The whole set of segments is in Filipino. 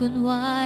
ka't kunwari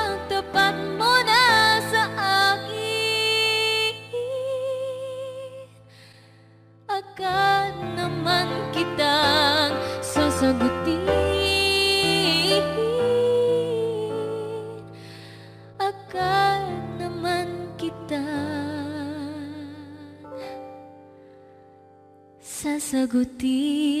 sesegutir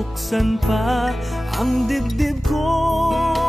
buksan pa ang dibdib ko.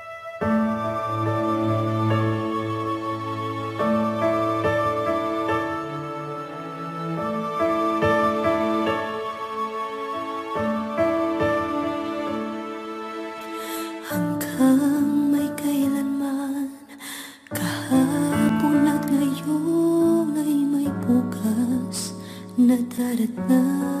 Bukas na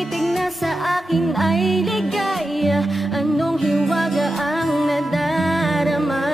pag-ibig sa akin ay ligaya Anong hiwaga ang nadarama?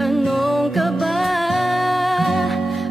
Anong kaba?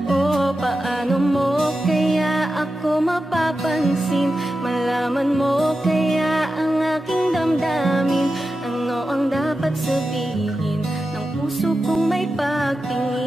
O paano mo kaya ako mapapansin? Malaman mo kaya ang aking damdamin? Ano ang dapat sabihin ng puso kong may pagtingin?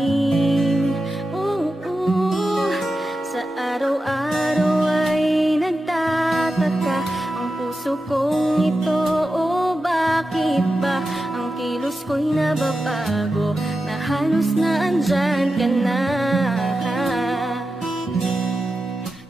Halos na andyan ka na.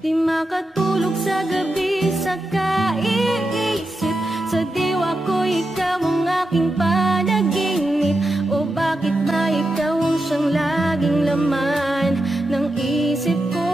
Di makatulog sa gabi sa kaiisip Sa diwa ko ikaw ang aking panaginip. O bakit ba ikaw ang siyang laging laman ng isip ko?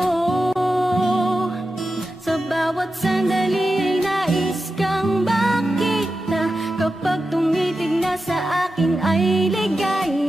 Sa bawat sandali ay nais kang makita Kapag tumitig na sa akin ay ligaya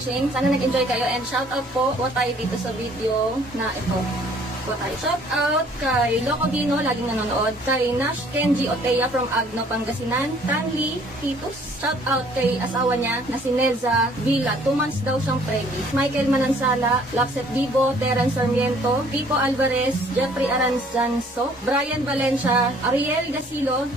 watching. Sana nag-enjoy kayo and shout out po po tayo dito sa video na ito. Po tayo. Shout out kay Loco Dino, laging nanonood. Kay Nash Kenji Oteya from Agno, Pangasinan. Tanli Titus. Shout out kay asawa niya na si Neza Villa. Two months daw siyang pregnant. Michael Manansala, Lapset Dibo, Terence Sarmiento, Pipo Alvarez, Jeffrey Aranzanso, Brian Valencia, Ariel Gasilo,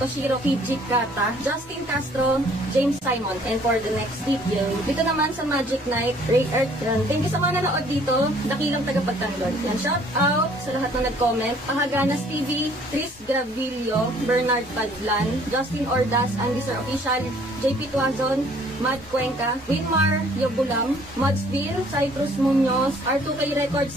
Toshiro Kijikata, Justin Castro, James Simon. And for the next video, dito naman sa Magic Night, Ray Earth. Yan. Thank you sa mga nanood dito. Dakilang tagapagtanggol. Yan. Shout out sa lahat na nag-comment. Pahaganas TV, Chris Gravillo, Bernard Padlan, Justin Ordas, Andy Sir Official, JP Tuazon, Mad Cuenca, Winmar Yobulam, Modsville, Cyprus Munoz, R2K Records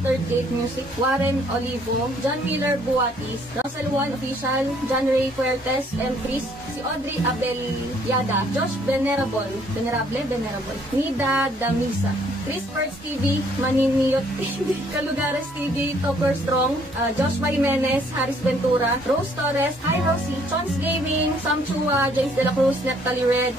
Third Gate Music, Warren Olivo, John Miller Buatis, Russell One Official, John Ray Fuertes, M. Chris, si Audrey Abel Yada, Josh Venerable, Venerable, Venerable, Nida Damisa, Chris Perks TV, Maniniyot TV, Kalugares TV, Topper Strong, uh, Joshua Jimenez, Harris Ventura, Rose Torres, Hi Rosie, Chons Gaming, Sam Chua, James De La Cruz, Natalie Red,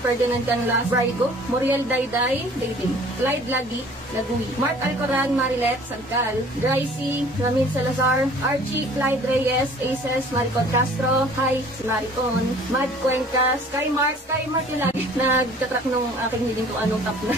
Ferdinand Canlas, Brigo, Muriel Dayday, Dating, Clyde Lagi, Lagui, Mark Alcoran, Marilet, Sangkal, Gracie, Ramil Salazar, Archie, Clyde Reyes, Aces, Maricon Castro, Hi, si Maricon, Mad Cuenca, Sky Mark, Sky Mark yung lagi nagtatrack nung aking hiling kung anong top na.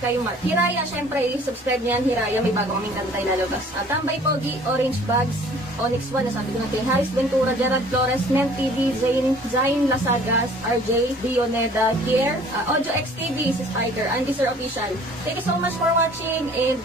Skymark. Hiraya, syempre, subscribe niyan. Hiraya, may bago kaming kanta ilalabas. Uh, Tambay Pogi, Orange Bags, Onyx One, nasabi ko natin. Harris Ventura, Gerard Flores, Mem TV, Zain, Zain Lasagas, RJ, Dioneda, Kier, uh, Audio XTV, si Spiker, Andy Sir Official. Thank you so much for watching and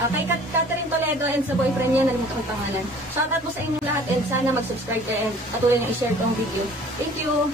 uh, kay Kat Catherine Toledo and sa boyfriend niya, nalimutan ko yung pangalan. Shoutout po sa inyong lahat and sana mag-subscribe kayo and patuloy nyo i-share tong video. Thank you!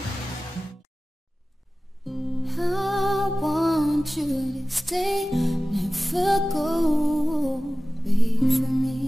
I want you to stay, never go away from me.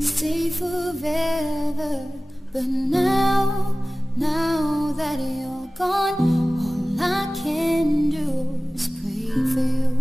Stay forever, but now, now that you're gone, all I can do is pray for you.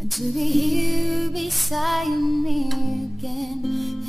And to be here beside me again,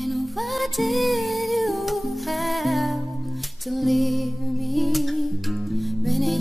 and what did you have to leave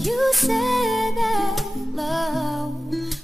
you said that love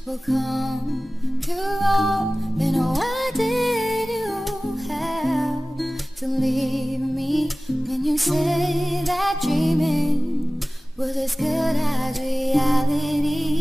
will conquer all, then what did you have to leave me? When you said that dreaming was as good as reality.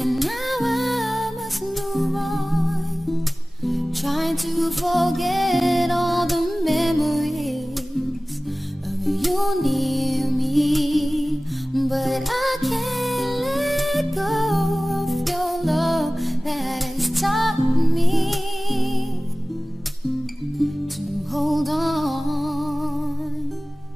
And now I must move on Trying to forget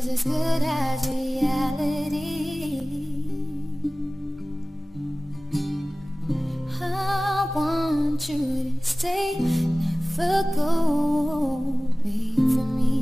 was as good as reality. I want you to stay, never go away from me.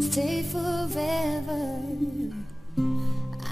Stay forever.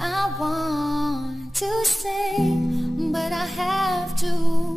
I want to stay, but I have to.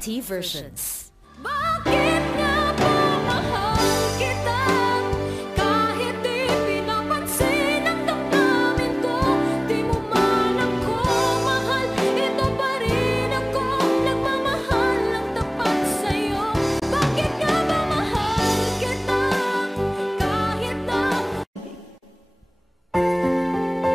T versions.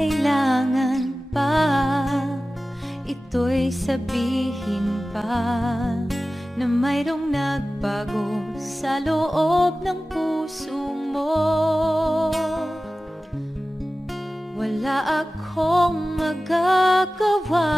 Kailangan pa. Ito'y sabihin pa Na mayroong nagbago sa loob ng puso mo. Wala akong magagawa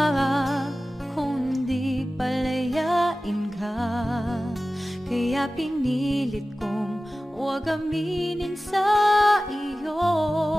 Kundi palayain ka. Kaya pinilit kong huwag aminin sa iyo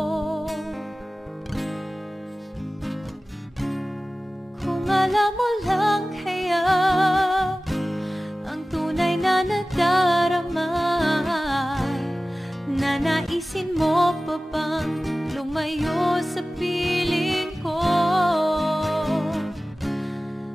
Nanaisin mo pa bang lumayo sa piling ko?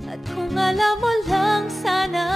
At kung alam mo lang sana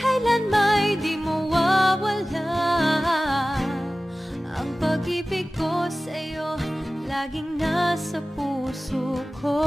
Kailan may di mawawala Ang pag-ibig ko sa'yo Laging nasa puso ko.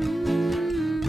Mm,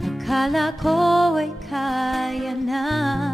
Akala ko ay kaya na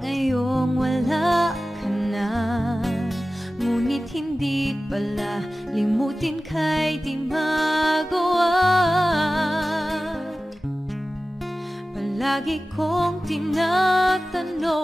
Ngayong wala ka na Ngunit hindi pala Limutin kay di magawa. Palagi kong tinatanong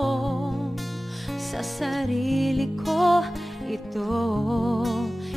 Sa sarili ko ito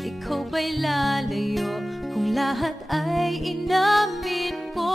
Ikaw ba'y lalayo Kung lahat ay inamin ko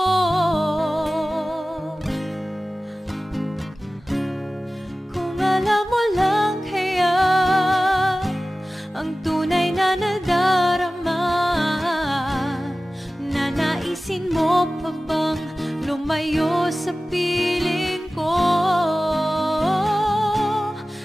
lumayo sa piling ko.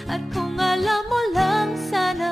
At kung alam mo lang sana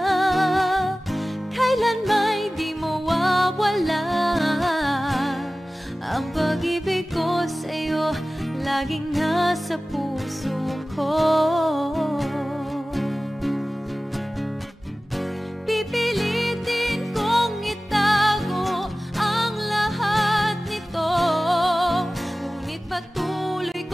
Kailan may di mawawala. Ang pag-ibig ko sa'yo Laging nasa puso ko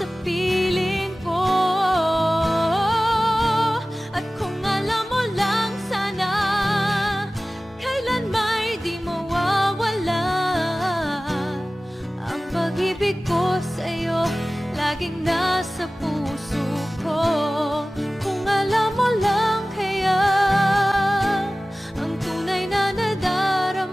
lumayo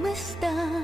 promised.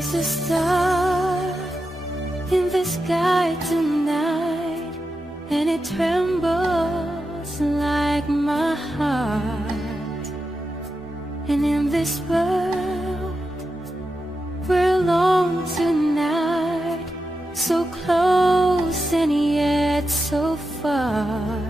There's a star in the sky tonight, and it trembles like my heart. And in this world, we're alone tonight, so close and yet so far.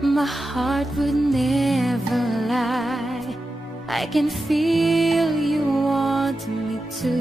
My heart would never lie. I can feel you want me to.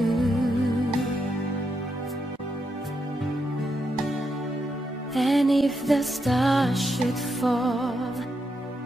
And if the stars should fall,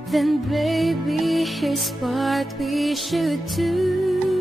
then baby, here's what we should do.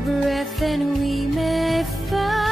Breath and we may find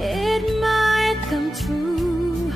it might come true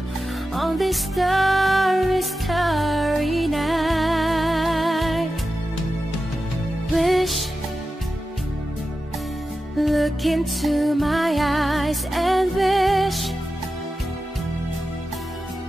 on this starry, starry night. Wish, look into my eyes and wish.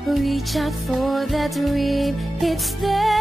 Reach out for that dream, it's there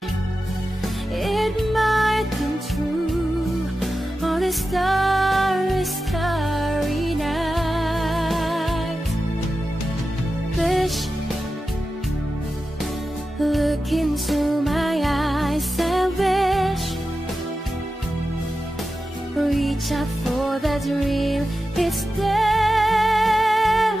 Reach out for that dream, it's there.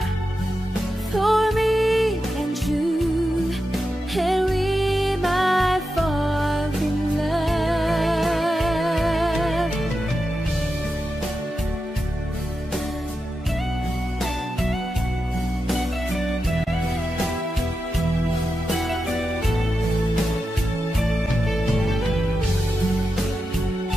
For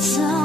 and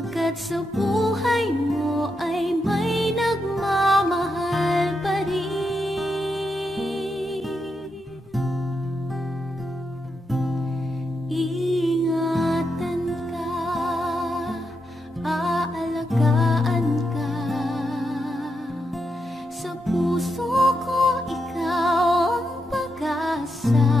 side.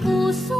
Sa puso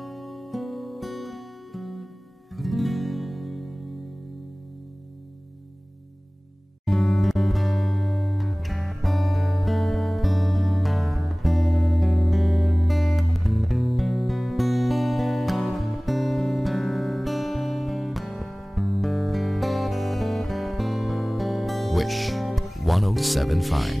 fine.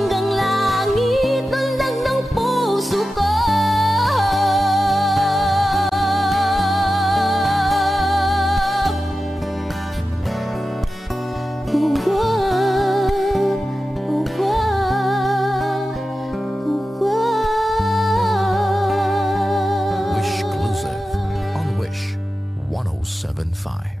1075.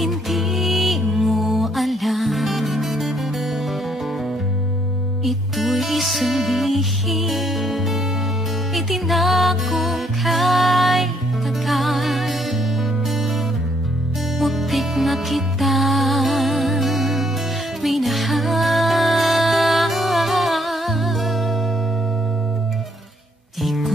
In the.